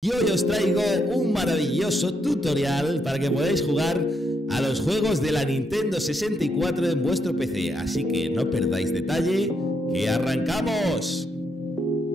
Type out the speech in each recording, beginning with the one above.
Y hoy os traigo un maravilloso tutorial para que podáis jugar a los juegos de la Nintendo 64 en vuestro PC. Así que no perdáis detalle, que arrancamos.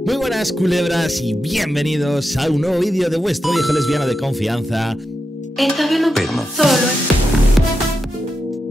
Muy buenas culebras y bienvenidos a un nuevo vídeo de vuestro viejo lesbiano de confianza. Esta vez no solo.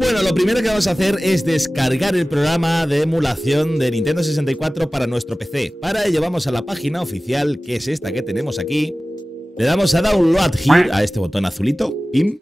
Bueno, lo primero que vamos a hacer es descargar el programa de emulación de Nintendo 64 para nuestro PC. Para ello vamos a la página oficial, que es esta que tenemos aquí. Le damos a Download Here, a este botón azulito, pim.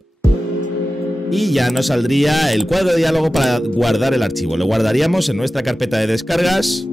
Y ya nos saldría el cuadro de diálogo para guardar el archivo. Lo guardaríamos en nuestra carpeta de descargas.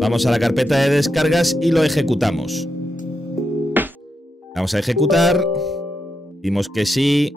Vamos a la carpeta de descargas y lo ejecutamos. Vamos a ejecutar. Dimos que sí.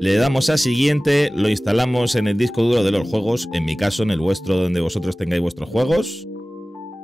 Le damos a siguiente, lo instalamos en el disco duro de los juegos, en mi caso en el vuestro donde vosotros tengáis vuestros juegos.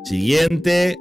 Siguiente,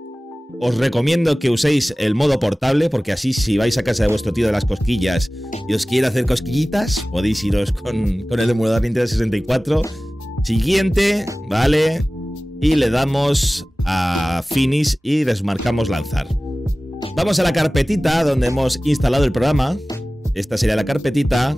os recomiendo que uséis el modo portable, porque así si vais a casa de vuestro tío de las cosquillas y os quiere hacer cosquillitas, podéis iros con, el emulador Nintendo 64. Siguiente, ¿vale? Y le damos a Finish y desmarcamos lanzar. Vamos a la carpetita donde hemos instalado el programa. Esta sería la carpetita.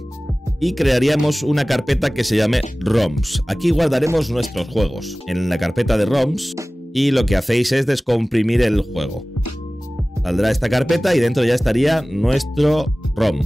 Y crearíamos una carpeta que se llame ROMs. Aquí guardaremos nuestros juegos. En la carpeta de ROMs y lo que hacéis es descomprimir el juego. Saldrá esta carpeta y dentro ya estaría nuestro ROM.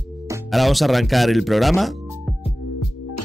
Ahora vamos a arrancar el programa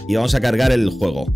y vamos a cargar el juego.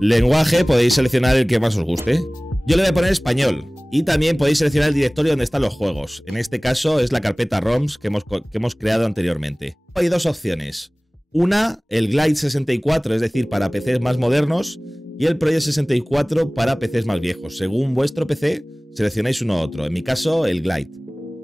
Lenguaje, podéis seleccionar el que más os guste. Yo le voy a poner español. Y también podéis seleccionar el directorio donde están los juegos. En este caso es la carpeta ROMs que hemos, que hemos creado anteriormente. Hay dos opciones. Una, el Glide 64, es decir, para PCs más modernos, y el Project 64 para PCs más viejos. Según vuestro PC, seleccionáis uno u otro. En mi caso, el Glide.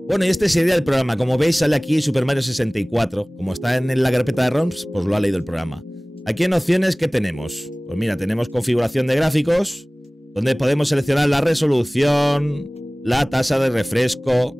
Bueno, y este sería el programa. Como veis, sale aquí Super Mario 64. Como está en la carpeta de ROMs, pues lo ha leído el programa. Aquí en opciones, ¿qué tenemos? Pues mira, tenemos configuración de gráficos, donde podemos seleccionar la resolución, la tasa de refresco,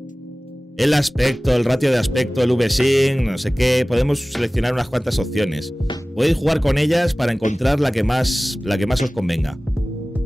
el aspecto, el ratio de aspecto, el VSync, no sé qué. Podemos seleccionar unas cuantas opciones. Podéis jugar con ellas para encontrar la que más, la que más os convenga.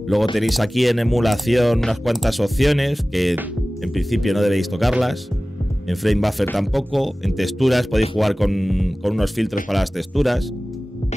Luego tenéis aquí en emulación unas cuantas opciones que en principio no debéis tocarlas. En frame buffer tampoco. En texturas podéis jugar con, con unos filtros para las texturas.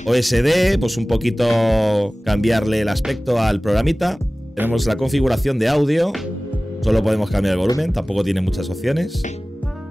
OSD, pues un poquito cambiarle el aspecto al programita. Tenemos la configuración de audio, Solo podemos cambiar el volumen, tampoco tiene muchas opciones.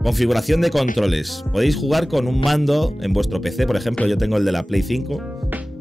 Configuración de controles. Podéis jugar con un mando en vuestro PC, por ejemplo, yo tengo el de la Play 5.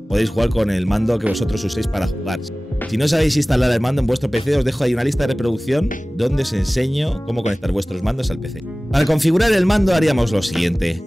Podéis jugar con el mando que vosotros uséis para jugar. Si no sabéis instalar el mando en vuestro PC, os dejo ahí una lista de reproducción donde os enseño cómo conectar vuestros mandos al PC. Para configurar el mando haríamos lo siguiente.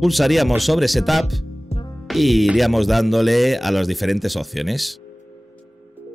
Pulsaríamos sobre Setup y iríamos dándole a las diferentes opciones.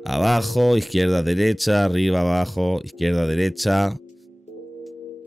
Abajo, izquierda, derecha, arriba, abajo, izquierda, derecha.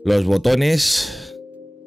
Los botones.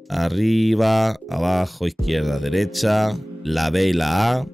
Arriba, abajo, izquierda, derecha. La B y la A.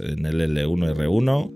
En el L1, R1.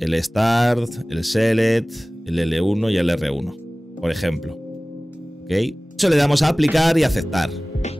El Start, el Select, el L1 y el R1. Por ejemplo. ¿Ok? Eso le damos a aplicar y aceptar.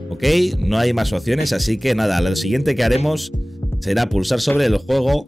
¿Ok? No hay más opciones, así que nada, lo siguiente que haremos será pulsar sobre el juego,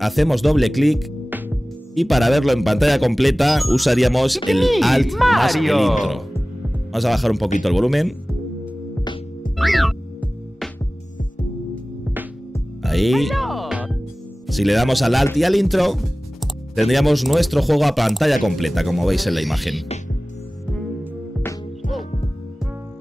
hacemos doble clic y para verlo en pantalla completa usaríamos el Alt más el intro. Vamos a bajar un poquito el volumen. Ahí. Si le damos al Alt y al intro, tendríamos nuestro juego a pantalla completa, como veis en la imagen.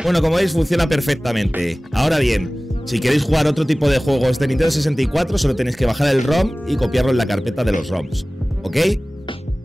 Bueno, como veis funciona perfectamente. Ahora bien, si queréis jugar otro tipo de juegos de Nintendo 64, solo tenéis que bajar el ROM y copiarlo en la carpeta de los ROMs. ¿Ok?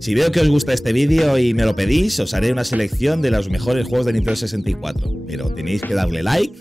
Si veo que os gusta este vídeo y me lo pedís, os haré una selección de los mejores juegos de Nintendo 64. Pero tenéis que darle like,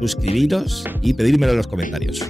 suscribiros y pedírmelo en los comentarios.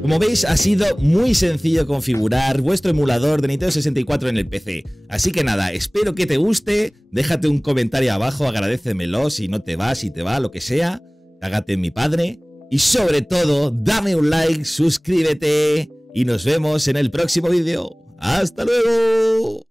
Como veis, ha sido muy sencillo configurar vuestro emulador de Nintendo 64 en el PC. Así que nada, espero que te guste, déjate un comentario abajo, agradecemelo si no te va, si te va, lo que sea, cágate en mi padre. Y sobre todo, dame un like, suscríbete y nos vemos en el próximo vídeo. ¡Hasta luego!